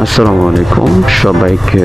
আসসালামু আলাইকুম সবাইকে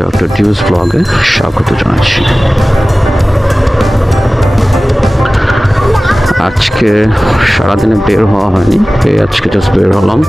ডক্টর ডিউস ব্লগে স্বাগত জানাচ্ছি। আজকে সারাদিনে বের হওয়া হয়নি, এই আজকে জাস্ট বের হলাম।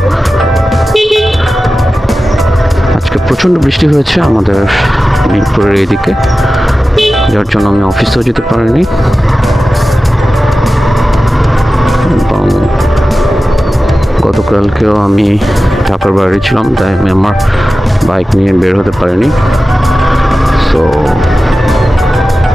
আজকে প্রচণ্ড বৃষ্টি হয়েছে আমাদের মিরপুরের এদিকে যার জন্য আমি অফিসেও যেতে পারিনি। এবং গতকালকেও আমি ঢাকার বাইরে ছিলাম, তাই আমি আমার বাইক নিয়ে বের হতে পারিনি। সো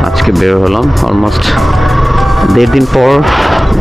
আজকে বের হলাম। অলমোস্ট দেড় দিন পর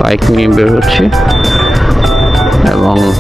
বাইক নিয়ে বের হচ্ছে। এবং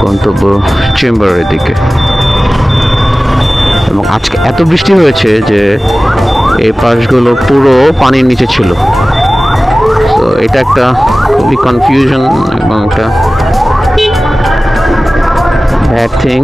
গন্তব্য চেম্বারের দিকে। এবং আজকে এত বৃষ্টি হয়েছে যে এই পাশগুলো পুরো পানির নিচে ছিল। তো এটা একটা খুবই কনফিউশন এবং একটা ব্যাড থিং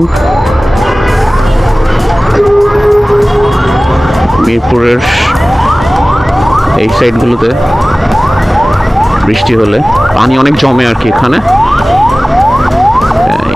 মিরপুরের এই সাইডগুলোতে বৃষ্টি হলে পানি অনেক জমে আর কি এখানে।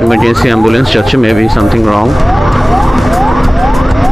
ইমার্জেন্সি অ্যাম্বুলেন্স যাচ্ছে মেবি সামথিং রং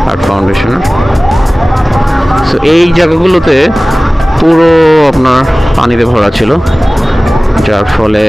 হার্ট ফাউন্ডেশনের সো এই জায়গাগুলোতে পুরো আপনার পানিতে ভরা ছিল, যার ফলে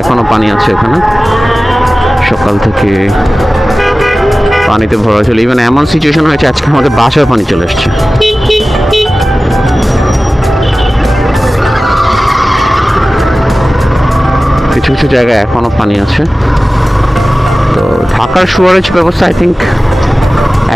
এখনও পানি আছে এখানে। সকাল থেকে পানিতে ভরা ছিল। ইভেন এমন সিচুয়েশন হয়েছে, আজকে আমাদের বাসায় পানি চলে এসছে। কিছু কিছু জায়গায় এখনও পানি আছে। তো ঢাকার সুয়ারেজ ব্যবস্থা আই থিঙ্ক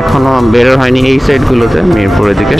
এখনও বের হয়নি এই সাইডগুলোতে মিরপুরের দিকে।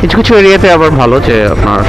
কিছু কিছু এরিয়াতে আবার ভালো যে আপনার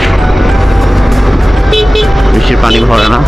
বৃষ্টির পানি ভরে না।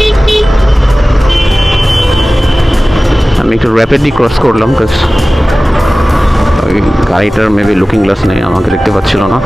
আমি একটু র্যাপিডলি ক্রস করলাম বিকজ গাড়িটার মেবি লুকিং গ্লাস নেই, আমাকে দেখতে পাচ্ছিল না।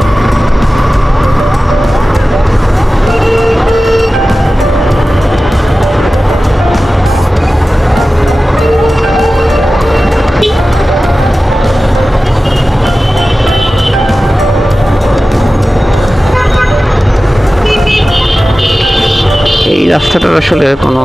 রাস্তাটার আসলে কোনো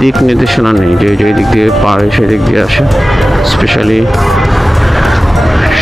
দিক নির্দেশনা নেই, যে যেই দিক দিয়ে পারে সেই দিক দিয়ে আসে। স্পেশালি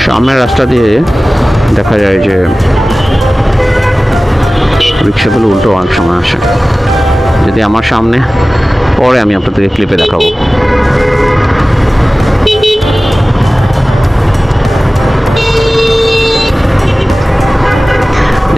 সামনের রাস্তা দিয়ে দেখা যায় যে রিক্সাগুলো উল্টো অনেক সময় আসে। যদি আমার সামনে, পরে আমি আপনাদেরকে ক্লিপে দেখাবো।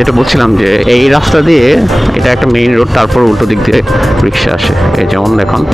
যেটা বলছিলাম যে এই রাস্তা দিয়ে এটা একটা মেইন রোড তারপর উল্টো দিক দিয়ে রিক্সা আসে। এই যেমন দেখুন।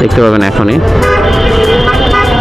দেখতে পাবেন এখনই।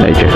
এই যে।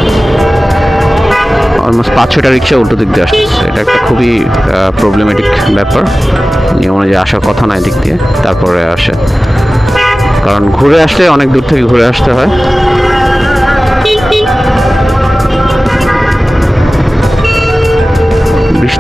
অলমোস্ট পাঁচ ছটা রিক্সা উল্টো দিক দিয়ে আসছে। এটা একটা খুবই প্রবলেমেটিক ব্যাপার। নিয়ম অনুযায়ী আসার কথা না দিক দিয়ে। তারপরে আসে। কারণ ঘুরে আসলে অনেক দূর থেকে ঘুরে আসতে হয়।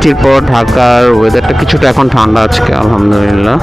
বৃষ্টির পর ঢাকার ওয়েদারটা কিছুটা এখন ঠান্ডা আজকে, আলহামদুলিল্লাহ।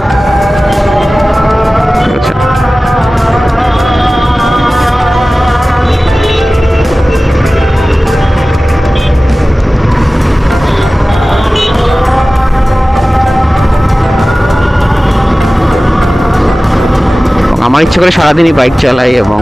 আমার ইচ্ছে করে সারাদিনই বাইক চালাই এবং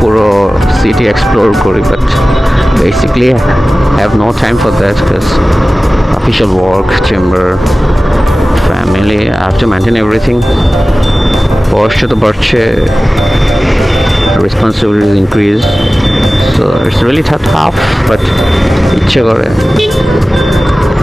পুরো সিটি এক্সপ্লোর করি but basically have no time for that official work, chamber, family. I have to maintain everything. বয়স যত বাড়ছে responsibilities increase so it's really tough but ইচ্ছে করে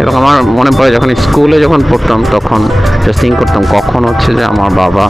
এবং আমার মনে পড়ে যখন স্কুলে যখন পড়তাম তখন জাস্ট থিঙ্ক করতাম কখন হচ্ছে যে আমার বাবা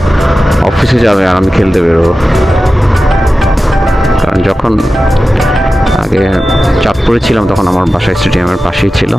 অফিসে যাবে আর আমি খেলতে বেরোবো কারণ যখন আগে চাঁদপুরে ছিলাম, তখন আমার বাসা স্টেডিয়ামের পাশেই ছিল।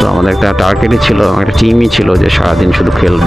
তো আমাদের একটা টার্গেটই ছিল একটা টিমই ছিল যে সারাদিন শুধু খেলব,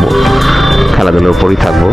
খেলাধুলোর উপরই থাকব।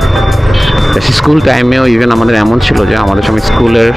স্কুল টাইমেও ইভেন আমাদের এমন ছিল যে আমাদের সময় স্কুলের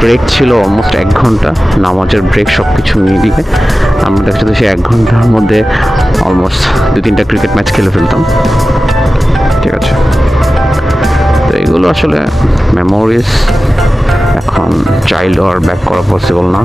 ব্রেক ছিল অলমোস্ট এক ঘণ্টা, নামাজের ব্রেক সব কিছু নিয়ে দিবে আমরা দেখা যেত সেই এক ঘণ্টার মধ্যে অলমোস্ট দু তিনটা ক্রিকেট ম্যাচ খেলে ফেলতাম। ঠিক আছে? তো এগুলো আসলে মেমোরিজ এখন চাইলেও আর ব্যাক করা পসিবল না।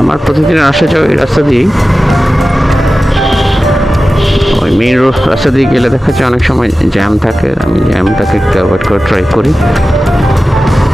আমার প্রতিদিন আসা যাওয়া এই রাস্তা দিয়েই মেইন রাস্তা দিয়ে গেলে দেখা যায় অনেক সময় জ্যাম থাকে। আমি জ্যামটাকে একটু অ্যাভয়েড করে ট্রাই করি।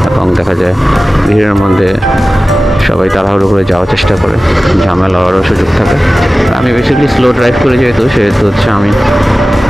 এবং দেখা যায় ভিড়ের মধ্যে সবাই তাড়াহুড়ো করে যাওয়ার চেষ্টা করে। ঝামেলা হওয়ারও সুযোগ থাকে। আমি বেসিক্যালি স্লো ড্রাইভ করে যেহেতু, সেহেতু হচ্ছে আমি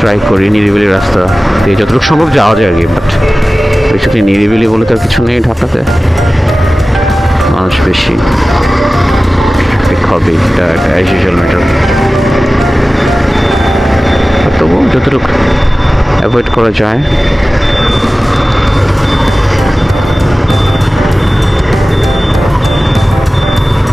ট্রাই করি নিরিবিলি রাস্তা দিয়ে। যতটুকু সম্ভব যাওয়া যায় আর কি বাট বেসিক্যালি নিরিবিলি বলে তো আর কিছু নেই ঢাকাতে। মানুষ বেশি হবে এটা অ্যাজ ইউজুয়াল ম্যাটার যতটুকু অ্যাভয়েড করা যায়।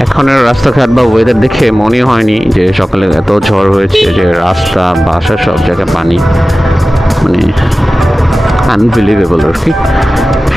এখনের রাস্তাঘাট বা ওয়েদার দেখে মনে হয়নি যে সকালে এত ঝড় হয়েছে যে রাস্তা, বাসা সব জায়গায় পানি। মানে আনবিলিভেবল আর কি।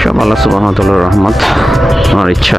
সব আল্লাহ সুবাহতাল্লাহ রহমত। আমার ইচ্ছা।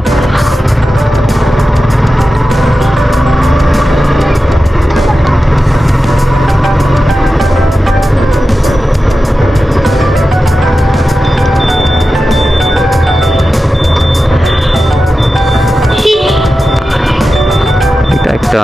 এটা একটা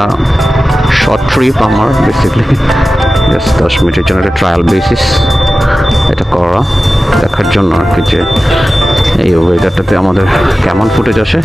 শর্ট ট্রিপ আমার বেসিক্যালি জাস্ট দশ মিনিটের জন্য একটা ট্রায়াল বেসিস এটা করা, দেখার জন্য আর কি যে এই ওয়েদারটাতে আমাদের কেমন ফুটেজ আসে।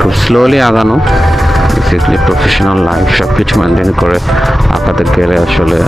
খুব স্লোলি আগানো বেসিকলি প্রফেশনাল লাইফ সব কিছু মেনটেন করে আঁকাতে গেলে আসলে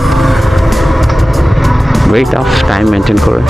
ওয়েট অফ টাইম মেনটেন করে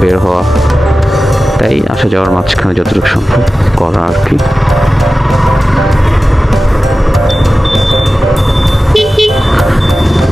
বের হওয়া। তাই আসা যাওয়ার মাঝখানে যতটুকু সম্ভব করা আর কি।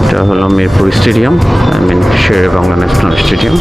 এটা হলো Mirpur stadium, I mean Sher Bangla national stadium.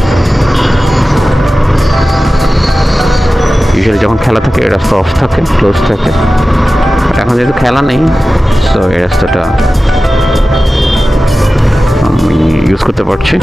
Usually যখন খেলা থাকে, এই রাস্তা অফ থাকে ক্লোজ থাকে। এখন যেহেতু খেলা নেই সো এই রাস্তাটা আমি ইউজ করতে পারছি।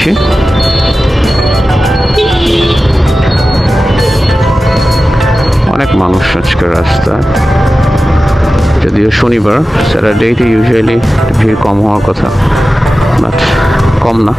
নিচ্ছি অনেক মানুষ আজকে রাস্তা। যদিও শনিবার স্যাটারডেতে ইউজুয়ালি ভিড় কম হওয়ার কথা বাট কম না।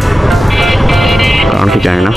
কারণ কি জানি না।